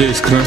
Где искра?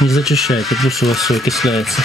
Не, не зачищайте, пусть у вас все окисляется.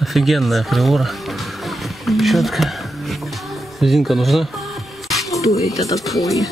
Офигенная приора. Четко. Резинка нужна? Что это такое?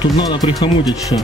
Тут надо прихомутить еще.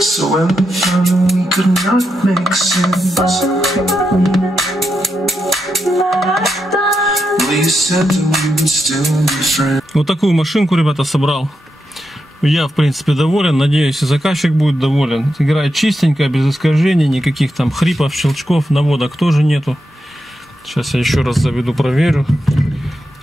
So when we found that we could not make sense, Вот такую машинку, ребята, собрал. Я, в принципе, доволен. Надеюсь, и заказчик будет доволен. Играет чистенько, без искажений, никаких там хрипов, щелчков, наводок тоже нету. Сейчас я еще раз заведу, проверю.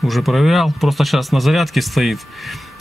Уже проверял. Просто сейчас на зарядке стоит.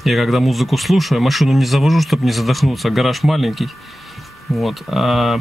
Я когда музыку слушаю, машину не завожу, чтобы не задохнуться. Гараж маленький. Вот. А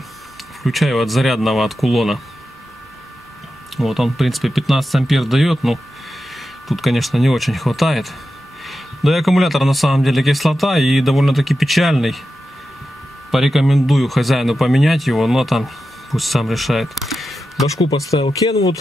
включаю от зарядного, от кулона. Вот он, в принципе, 15 ампер дает, но тут, конечно, не очень хватает. Да и аккумулятор на самом деле кислота и довольно-таки печальный. Порекомендую хозяину поменять его, но там пусть сам решает. Башку поставил Kenwood.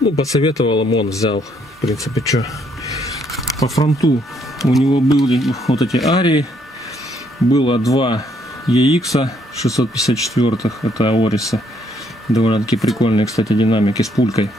Ну, посоветовал ему, он взял. В принципе, что. По фронту у него были вот эти арии. Было два EX 654, это Ориса. Довольно-таки прикольные, кстати, динамики с пулькой.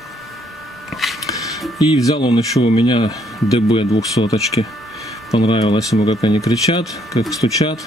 И взял он еще у меня DB 200 Понравилось ему, как они кричат, как стучат.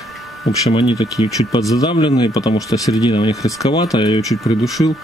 В общем, они такие чуть подзадавленные, потому что середина у них рисковата. Я ее чуть придушил.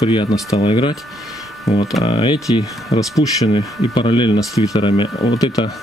Приятно стало играть. Вот. А эти распущены и параллельно с твиттерами. Вот это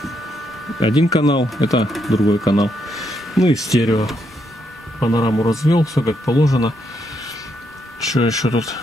один канал, это другой канал. Ну и стерео. Панораму развел, все как положено. Что еще тут?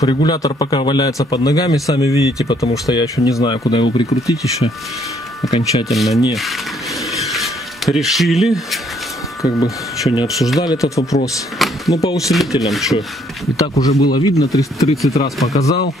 Регулятор пока валяется под ногами, сами видите, потому что я еще не знаю, куда его прикрутить еще. Окончательно не решили. Как бы что не обсуждали этот вопрос. Ну, по усилителям, что? И так уже было видно, 30 раз показал.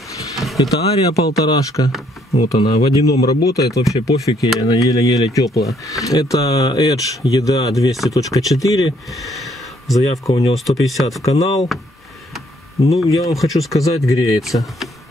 Это Ария полторашка. Вот она, водяном работает, вообще пофиг, она еле-еле теплая. Это Edge EDA 200.4. Заявка у него 150 в канал. Ну, я вам хочу сказать, греется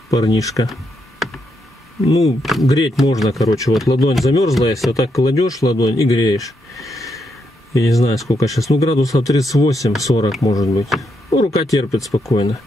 парнишка. Ну, греть можно, короче, вот ладонь замерзла, если вот так кладешь ладонь и греешь. Я не знаю, сколько сейчас. Ну, градусов 38-40 может быть. Ну, рука терпит спокойно.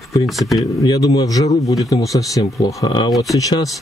В принципе, я думаю, в жару будет ему совсем плохо. А вот сейчас,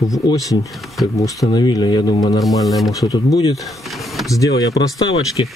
в осень, как бы установили, я думаю, нормально ему все тут будет. Сделал я проставочки.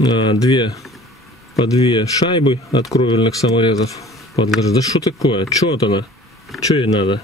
А, Две, по две шайбы от кровельных саморезов. подложил. Да что такое? Что это она? Что ей надо?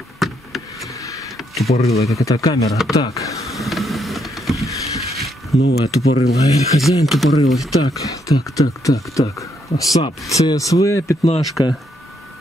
Тупорылая, как эта камера. Так. Новая тупорылая. Хозяин тупорылый. Так, так, так, так, так. Саб. ЦСВ пятнашка.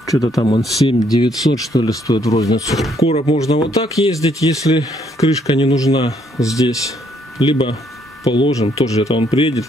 Что-то там он 7 900 что ли стоит в розницу. Короб можно вот так ездить, если крышка не нужна здесь. Либо положим, тоже это он приедет,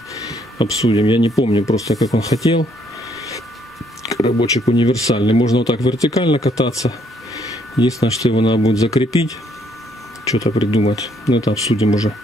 обсудим. Я не помню просто, как он хотел. Коробочек универсальный. Можно вот так вертикально кататься. Единственное, что его надо будет закрепить. Что-то придумать. Но это обсудим уже.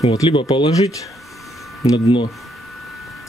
Вот, либо положить на дно,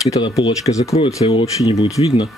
и тогда полочка закроется, его вообще не будет видно.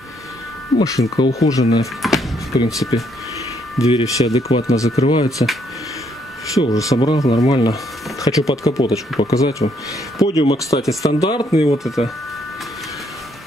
Машинка ухоженная, в принципе. Двери все адекватно закрываются. Все, уже собрал, нормально. Хочу под капоточку показать вам. Подиумы, кстати, стандартные, вот это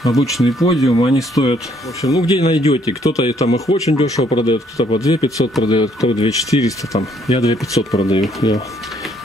обычные подиумы, они стоят, в общем, ну где найдете, кто-то там их очень дешево продает, кто-то по 2 500 продает, кто 2 400 там, я 2 500 продаю, я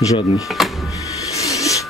жадный.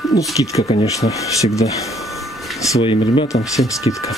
Ну, скидка, конечно, всегда своим ребятам, всем скидка.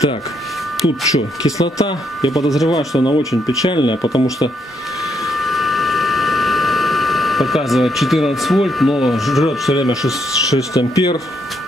Так, тут что, кислота, я подозреваю, что она очень печальная, потому что показывает 14 вольт, но жрет все время 6, 6 ампер,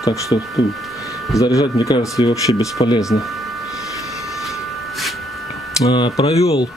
так что ну, заряжать, мне кажется, ее вообще бесполезно. А, провел,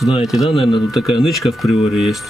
знаете, да, наверное, тут такая нычка в приоре есть,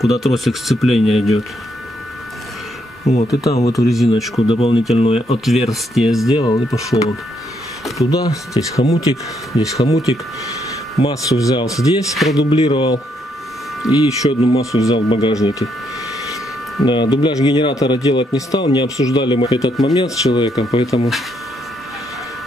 куда тросик сцепления идет. Вот, и там в резиночку дополнительное отверстие сделал и пошел он туда. Здесь хомутик, здесь хомутик. Массу взял здесь, продублировал. И еще одну массу взял в багажнике. Дубляж генератора делать не стал, не обсуждали мы этот момент с человеком, поэтому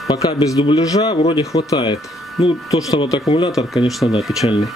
пока без дубляжа вроде хватает. Ну, то, что вот аккумулятор, конечно, да, печальный.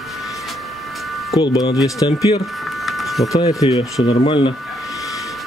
Колба на 200 ампер, хватает ее, все нормально.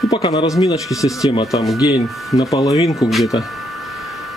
Ну, пока на разминочке система, там гейн на половинку где-то,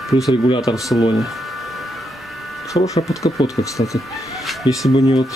плюс регулятор в салоне. Хорошая подкапотка, кстати. Если бы не вот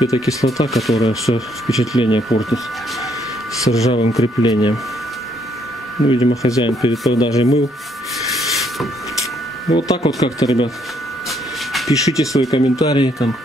эта кислота, которая все впечатление портит с ржавым креплением. Ну, видимо, хозяин перед продажей мыл. Вот так вот как-то, ребят. Пишите свои комментарии там.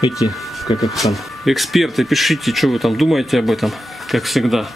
Эти, как их там, эксперты, пишите, что вы там думаете об этом. Как всегда,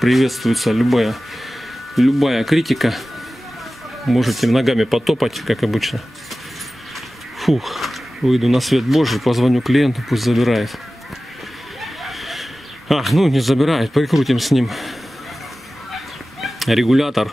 приветствуется любая, любая критика. Можете ногами потопать, как обычно. Фух, выйду на свет Божий, позвоню клиенту, пусть забирает. А, ну не забирает, прикрутим с ним регулятор.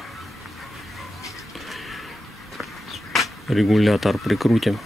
Регулятор прикрутим.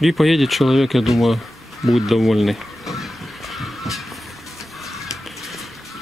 И поедет человек, я думаю, будет довольный.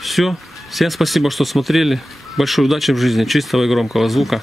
Все. Всем спасибо, что смотрели. Большой удачи в жизни, чистого и громкого звука.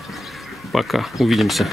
Пока. Увидимся.